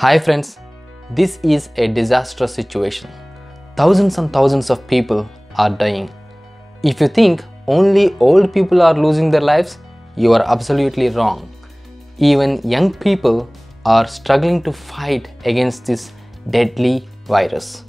Hi friends, this is a disastrous situation. Thousands and thousands of people are dying. If you think only old people are losing their lives, you are absolutely wrong. Even young people are struggling to fight against this deadly virus.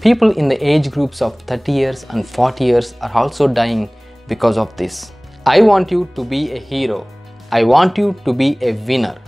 People in the age groups of 30 years and 40 years are also dying because of this. I want you to be a hero. I want you to be a winner.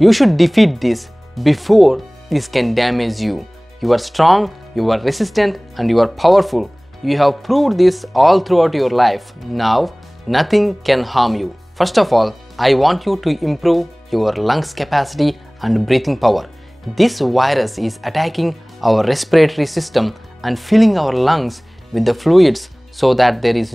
You should defeat this before this can damage you. You are strong, you are resistant, and you are powerful. You have proved this all throughout your life. Now, nothing can harm you. First of all, I want you to improve your lungs capacity and breathing power. This virus is attacking our respiratory system and filling our lungs with the fluids so that there is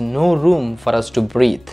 no room for us to breathe.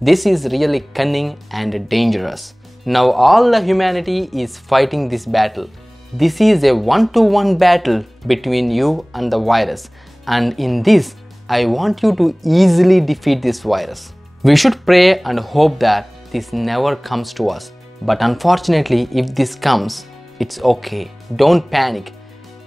This is really cunning and dangerous. Now all the humanity is fighting this battle. This is a one-to-one battle between you and the virus and in this I want you to easily defeat this virus. We should pray and hope that this never comes to us. But unfortunately if this comes, it's okay. Don't panic.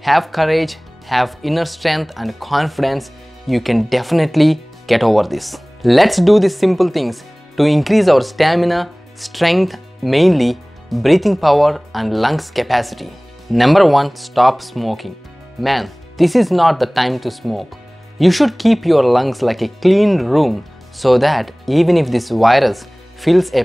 Have courage, have inner strength and confidence. You can definitely get over this. Let's do these simple things to increase our stamina, strength, mainly breathing power and lungs capacity. Number one, stop smoking. Man, this is not the time to smoke. You should keep your lungs like a clean room so that even if this virus fills a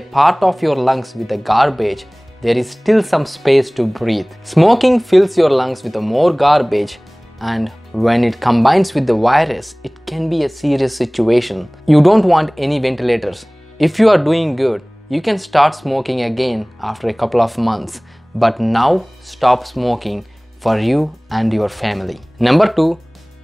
part of your lungs with the garbage, there is still some space to breathe. Smoking fills your lungs with more garbage and when it combines with the virus, it can be a serious situation. You don't want any ventilators. If you are doing good, you can start smoking again after a couple of months, but now stop smoking for you and your family. Number two,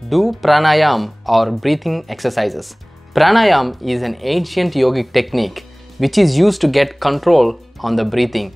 do pranayam or breathing exercises. Pranayam is an ancient yogic technique which is used to get control on the breathing.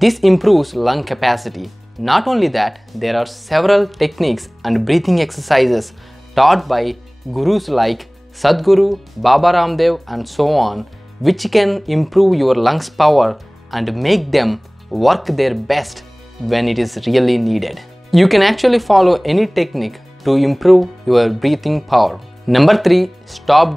This improves lung capacity. Not only that, there are several techniques and breathing exercises taught by gurus like Sadhguru, Baba Ramdev and so on which can improve your lungs power and make them work their best when it is really needed. You can actually follow any technique to improve your breathing power. Number 3. Stop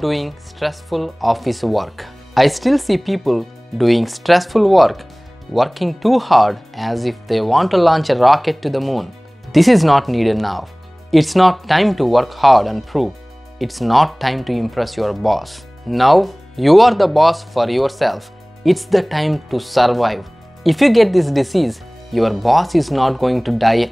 doing stressful office work. I still see people doing stressful work, working too hard as if they want to launch a rocket to the moon. This is not needed now. It's not time to work hard and prove. It's not time to impress your boss. Now you are the boss for yourself. It's the time to survive. If you get this disease, your boss is not going to die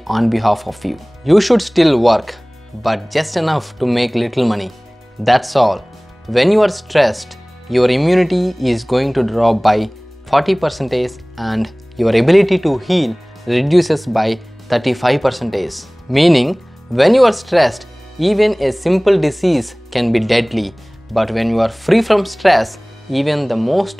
on behalf of you. You should still work, but just enough to make little money. That's all. When you are stressed, your immunity is going to drop by 40% and your ability to heal reduces by 35%. Meaning, when you are stressed, even a simple disease can be deadly but when you are free from stress, even the most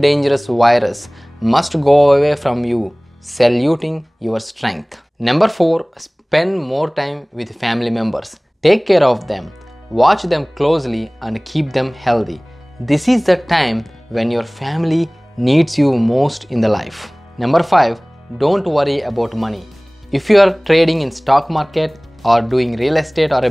dangerous virus must go away from you, saluting your strength. Number 4. Spend more time with family members. Take care of them, watch them closely and keep them healthy. This is the time when your family needs you most in the life. Number 5. Don't worry about money. If you are trading in stock market or doing real estate or a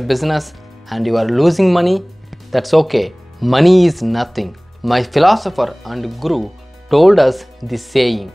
business and you are losing money, that's okay Money is nothing. My philosopher and guru told us this saying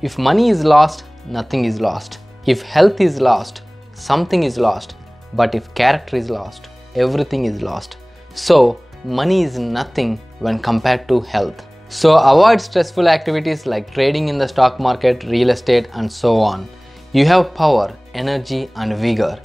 If money is lost, nothing is lost. If health is lost, something is lost. But if character is lost, everything is lost. So, money is nothing when compared to health. So, avoid stressful activities like trading in the stock market, real estate, and so on. You have power, energy, and vigor.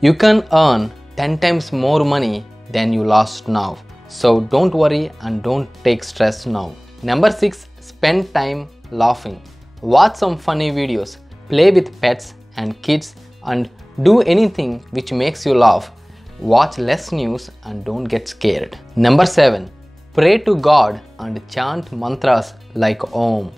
You can earn 10 times more money than you lost now. So don't worry and don't take stress now. Number 6. Spend time laughing. Watch some funny videos, play with pets and kids and do anything which makes you laugh. Watch less news and don't get scared. Number 7. Pray to God and chant mantras like Om.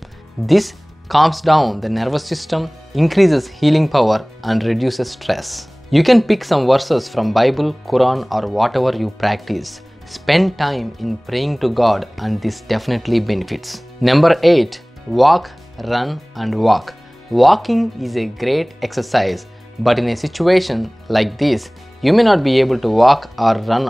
This calms down the nervous system, increases healing power and reduces stress. You can pick some verses from Bible, Quran or whatever you practice. Spend time in praying to God and this definitely benefits. Number 8. Walk, run and walk. Walking is a great exercise, but in a situation like this, you may not be able to walk or run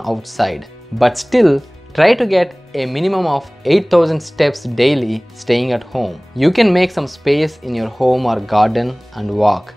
outside. But still, try to get a minimum of 8000 steps daily staying at home. You can make some space in your home or garden and walk.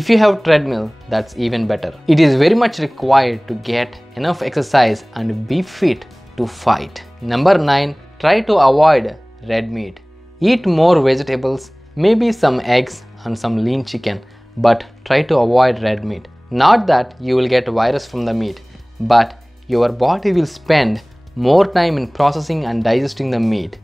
If you have treadmill, that's even better. It is very much required to get enough exercise and be fit to fight. Number 9. Try to avoid red meat. Eat more vegetables, maybe some eggs and some lean chicken, but try to avoid red meat. Not that you will get virus from the meat, but your body will spend more time in processing and digesting the meat.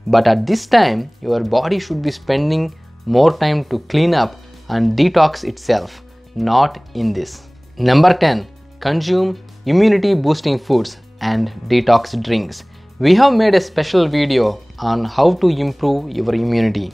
But at this time, your body should be spending more time to clean up and detox itself, not in this. Number 10. Consume immunity boosting foods and detox drinks. We have made a special video on how to improve your immunity.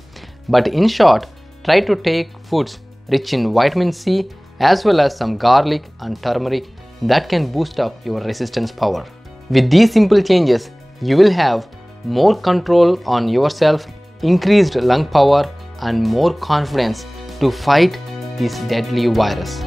But in short, try to take foods rich in vitamin C as well as some garlic and turmeric that can boost up your resistance power. With these simple changes, you will have more control on yourself, increased lung power and more confidence to fight this deadly virus.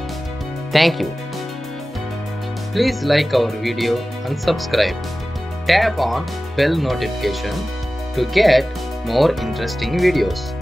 Thank you. Please like our video and subscribe. Tap on bell notification to get more interesting videos.